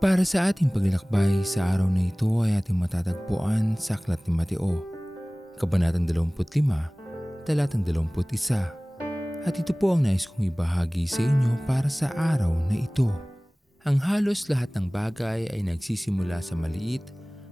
Para sa ating paglalakbay sa araw na ito ay ating matatagpuan sa Aklat ni Mateo, Kabanatang 25, Talatang 21. At ito po ang nais kong ibahagi sa inyo para sa araw na ito. Ang halos lahat ng bagay ay nagsisimula sa maliit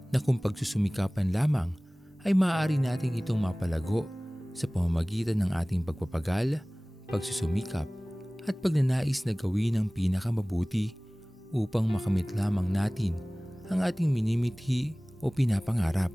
na kung pagsusumikapan lamang ay maaari nating itong mapalago sa pamamagitan ng ating pagpapagal, pagsusumikap at pagnanais na gawin ang pinakamabuti upang makamit lamang natin ang ating minimithi o pinapangarap.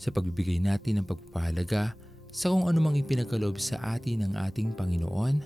Sa pagbibigay natin ng pagpapahalaga sa kung anumang ipinagkaloob sa atin ng ating Panginoon,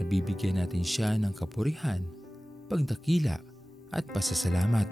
nabibigyan natin siya ng kapurihan, pagdakila at pasasalamat.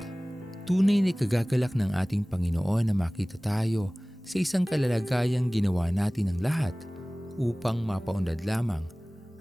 Tunay na kagagalak ng ating Panginoon na makita tayo sa isang kalalagayang ginawa natin ng lahat upang mapaundad lamang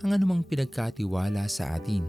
ang anumang pinagkatiwala sa atin.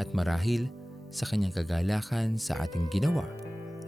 At marahil, sa kanyang kagalakan sa ating ginawa,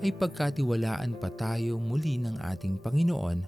ay pagkatiwalaan pa tayo muli ng ating Panginoon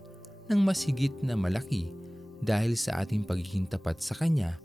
ng mas higit na malaki dahil sa ating pagiging tapat sa Kanya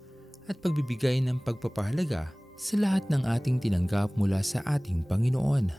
at pagbibigay ng pagpapahalaga sa lahat ng ating tinanggap mula sa ating Panginoon.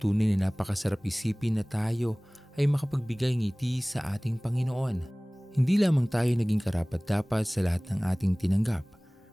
Tunay na napakasarap isipin na tayo ay makapagbigay ngiti sa ating Panginoon. Hindi lamang tayo naging karapat-dapat sa lahat ng ating tinanggap,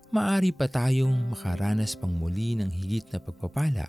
maari pa tayong makaranas pang muli ng higit na pagpapala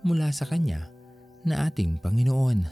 mula sa Kanya na ating Panginoon.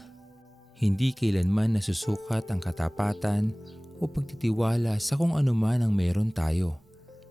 Hindi kailanman nasusukat ang katapatan o pagtitiwala sa kung ano man ang meron tayo.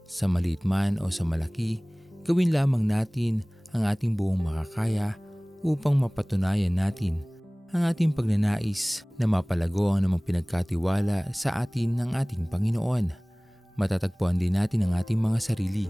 Sa maliit man o sa malaki, gawin lamang natin ang ating buong makakaya upang mapatunayan natin ang ating pagnanais na mapalago ang namang pinagkatiwala sa atin ng ating Panginoon matatagpuan din natin ang ating mga sarili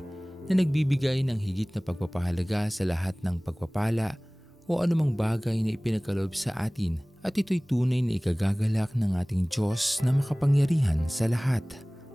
na nagbibigay ng higit na pagpapahalaga sa lahat ng pagpapala o anumang bagay na ipinagkaloob sa atin at ito'y tunay na ikagagalak ng ating Diyos na makapangyarihan sa lahat.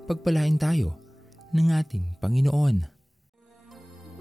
Pagpalain tayo ng ating Panginoon.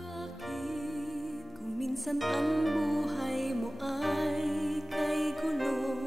Bakit kung minsan ang buhay mo ay kay gulo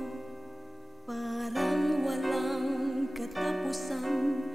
Parang walang katapusan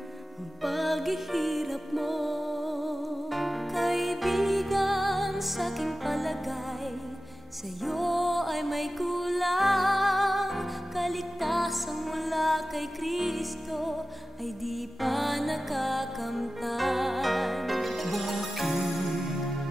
paghihirap mo. Kaibigan sa aking palagay Sa'yo ay may kulang. Kaligtasan mula kay Kristo Ay di pa nakakamtan. Bakit?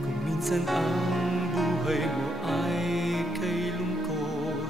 Kung minsan ang buhay mo ay kay lungkot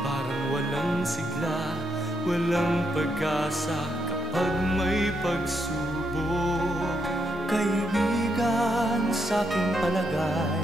Parang walang sigla, walang pag-asa kapag may pagsubok Kaibigan sa aking palagay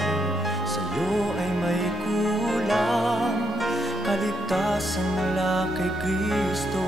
Sa'yo ay may kulang. Kaligtasan mula kay Kristo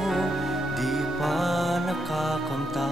Di pa nakakamtan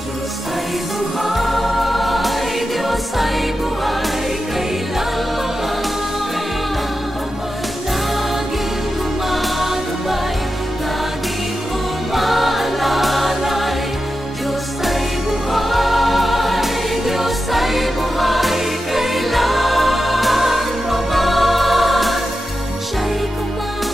Diyos ay buhay, Diyos ay buhay,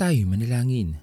Tayo manalangin.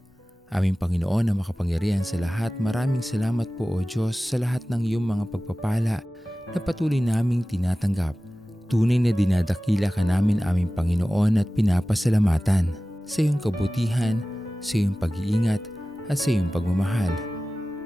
Aming Panginoon na makapangyarihan sa lahat, maraming salamat po o Diyos sa lahat ng iyong mga pagpapala na patuloy naming tinatanggap. Tunay na dinadakila ka namin aming Panginoon at pinapasalamatan sa iyong kabutihan, sa iyong pag-iingat at sa iyong pagmamahal.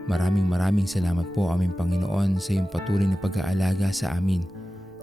Maraming maraming salamat po aming Panginoon sa iyong patuloy na pag-aalaga sa amin,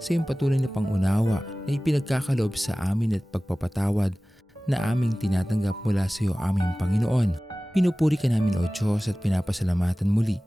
sa iyong patuloy na pangunawa na ipinagkakaloob sa amin at pagpapatawad na aming tinatanggap mula sa iyo aming Panginoon. Pinupuri ka namin o Diyos at pinapasalamatan muli.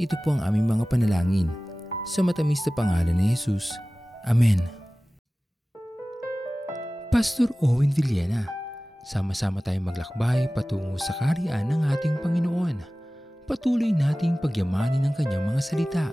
Ito po ang aming mga panalangin. Sa matamis na pangalan ni Jesus. Amen. Pastor Owen Villena, sama-sama tayong maglakbay patungo sa kariyan ng ating Panginoon. Patuloy nating pagyamanin ang kanyang mga salita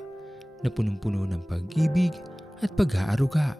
na punong-puno ng pag-ibig at pag-aaruga.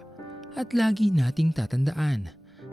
At lagi nating tatandaan